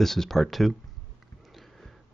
This is part two.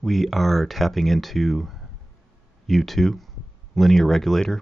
We are tapping into U2 linear regulator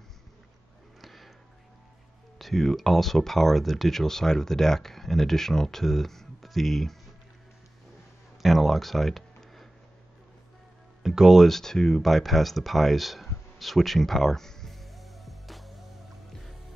to also power the digital side of the DAC in addition to the analog side. The goal is to bypass the Pi's switching power.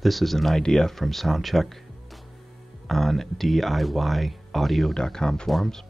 This is an idea from Soundcheck on DIYaudio.com forums.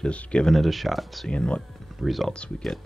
Just giving it a shot, seeing what results we get.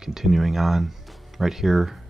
Continuing on, right here,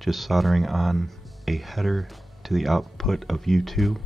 just soldering on a header to the output of U2,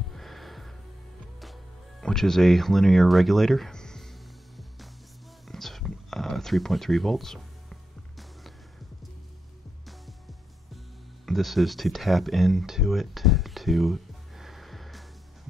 which is a linear regulator. It's uh, 3.3 volts. This is to tap into it to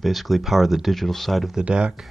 basically power the digital side of the DAC.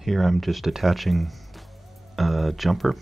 Here I'm just attaching a jumper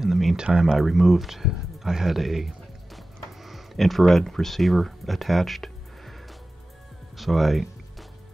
In the meantime, I removed, I had a infrared receiver attached, so I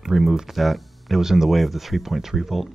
removed that. It was in the way of the 3.3 volt.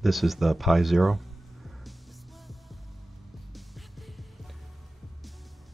This is the Pi Zero.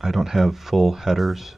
I don't have full headers.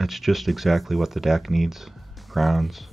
It's just exactly what the DAC needs. Grounds,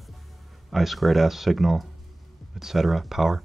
I squared S signal, etc. power.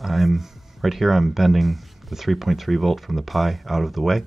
I'm right here I'm bending the 3.3 volt from the Pi out of the way.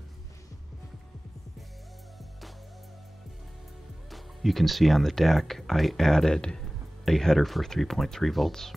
You can see on the DAC I added a header for 3.3 volts.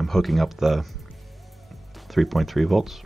I'm hooking up the 3.3 volts.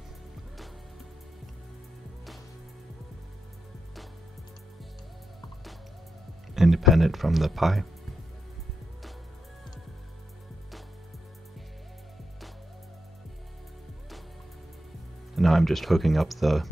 Independent from the Pi. And now I'm just hooking up the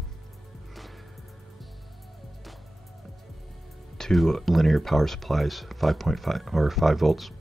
two linear power supplies, 5.5 or 5 volts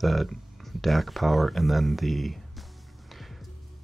the DAC power, and then the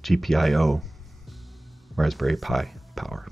GPIO Raspberry Pi power.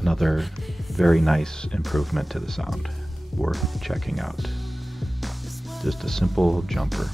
Another very nice improvement to the sound, worth checking out. Just a simple jumper.